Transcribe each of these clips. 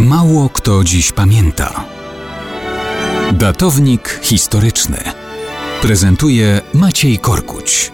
Mało kto dziś pamięta. Datownik historyczny prezentuje Maciej Korkuć.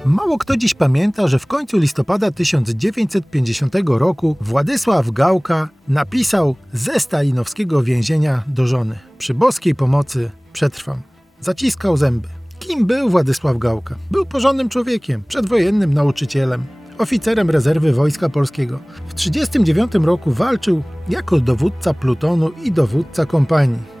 Mało kto dziś pamięta, że w końcu listopada 1950 roku Władysław Gałka napisał ze stalinowskiego więzienia do żony: Przy boskiej pomocy przetrwam. Zaciskał zęby. Kim był Władysław Gałka? Był porządnym człowiekiem, przedwojennym nauczycielem, oficerem rezerwy Wojska Polskiego. W 1939 roku walczył jako dowódca plutonu i dowódca kompanii.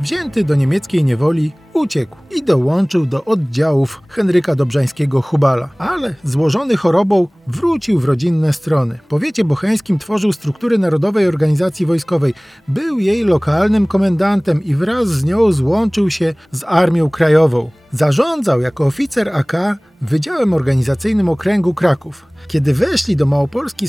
Wzięty do niemieckiej niewoli, uciekł i dołączył do oddziałów Henryka Dobrzańskiego Hubala, ale złożony chorobą wrócił w rodzinne strony. Powiecie bocheńskim tworzył struktury Narodowej Organizacji Wojskowej. Był jej lokalnym komendantem i wraz z nią złączył się z Armią Krajową. Zarządzał jako oficer AK Wydziałem Organizacyjnym Okręgu Kraków. Kiedy weszli do Małopolski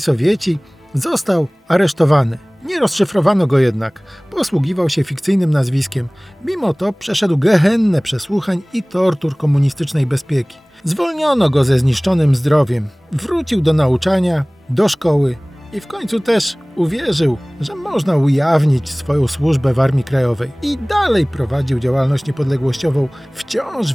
Sowieci, został aresztowany. Nie rozszyfrowano go jednak. Posługiwał się fikcyjnym nazwiskiem. Mimo to przeszedł gehennę przesłuchań i tortur komunistycznej bezpieki. Zwolniono go ze zniszczonym zdrowiem. Wrócił do nauczania, do szkoły i w końcu też uwierzył, że można ujawnić swoją służbę w Armii Krajowej. I dalej prowadził działalność niepodległościową, wciąż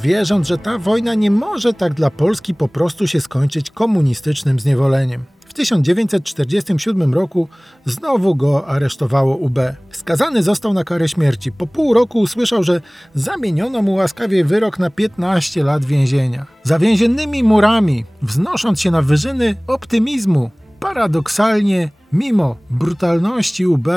wierząc, że ta wojna nie może tak dla Polski po prostu się skończyć komunistycznym zniewoleniem. W 1947 roku znowu go aresztowało UB. Skazany został na karę śmierci. Po pół roku usłyszał, że zamieniono mu łaskawie wyrok na 15 lat więzienia. Za więziennymi murami, wznosząc się na wyżyny optymizmu, paradoksalnie, mimo brutalności UB,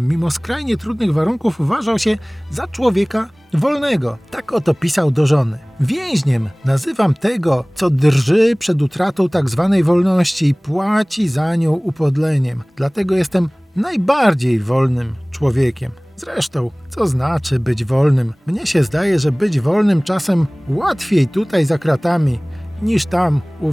mimo skrajnie trudnych warunków, uważał się za człowieka wolnego. Tak oto pisał do żony. Więźniem nazywam tego, co drży przed utratą tak zwanej wolności i płaci za nią upodleniem. Dlatego jestem najbardziej wolnym człowiekiem. Zresztą, co znaczy być wolnym? Mnie się zdaje, że być wolnym czasem łatwiej tutaj za kratami, niż tam u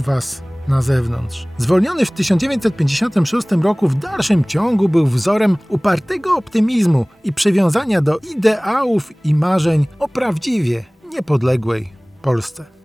was na zewnątrz. Zwolniony w 1956 roku w dalszym ciągu był wzorem upartego optymizmu i przywiązania do ideałów i marzeń o prawdziwie niepodległej Polsce.